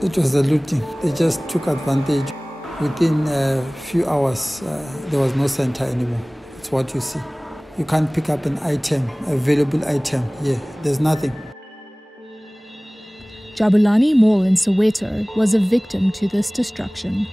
It was the looting. They just took advantage. Within a few hours, uh, there was no center anymore. It's what you see. You can't pick up an item, a valuable item. Yeah, there's nothing. Jabulani Mall in Soweto was a victim to this destruction.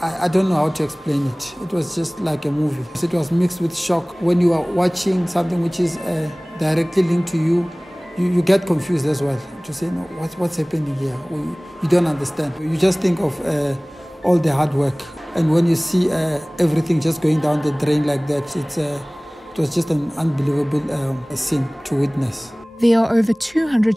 I, I don't know how to explain it. It was just like a movie. It was mixed with shock. When you are watching something which is uh, directly linked to you, you, you get confused as well. To say, no, what, what's happening here? We, you don't understand. You just think of uh, all the hard work. And when you see uh, everything just going down the drain like that, it's, uh, it was just an unbelievable um, scene to witness. There are over 200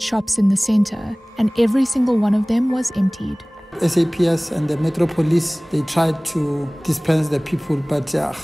shops in the center, and every single one of them was emptied. SAPS and the Metro Police, they tried to dispense the people, but uh,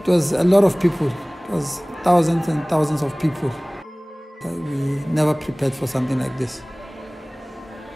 it was a lot of people. It was thousands and thousands of people. Uh, we never prepared for something like this.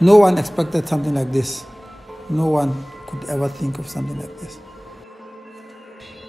No one expected something like this. No one could ever think of something like this.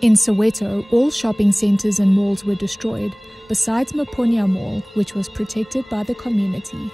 In Soweto, all shopping centres and malls were destroyed, besides Maponya Mall, which was protected by the community.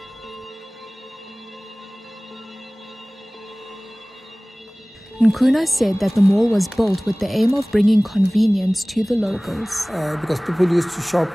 Nkuna said that the mall was built with the aim of bringing convenience to the locals. Uh, because people used to shop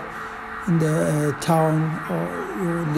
in the uh, town or uh,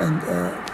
and uh,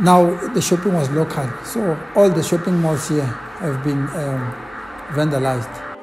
now the shopping was local. So all the shopping malls here have been um, vandalized.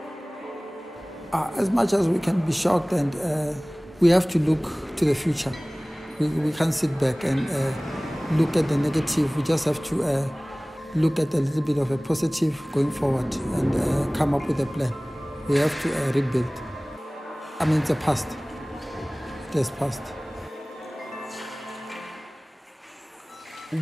Uh, as much as we can be shocked, and uh, we have to look to the future. We, we can't sit back and look at the negative. We just have to look at a little bit of a positive going forward and uh, come up with a plan. We have to uh, rebuild. I mean, it's a past. It has passed.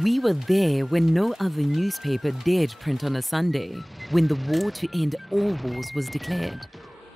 We were there when no other newspaper dared print on a Sunday, when the war to end all wars was declared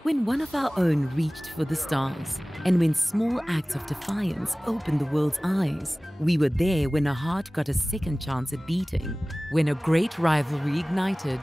when one of our own reached for the stars, and when small acts of defiance opened the world's eyes. We were there when a heart got a second chance at beating, when a great rivalry ignited,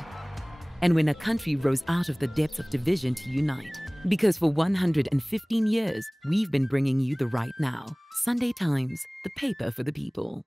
and when a country rose out of the depths of division to unite. Because for 115 years, we've been bringing you the right now. Sunday Times, the paper for the people.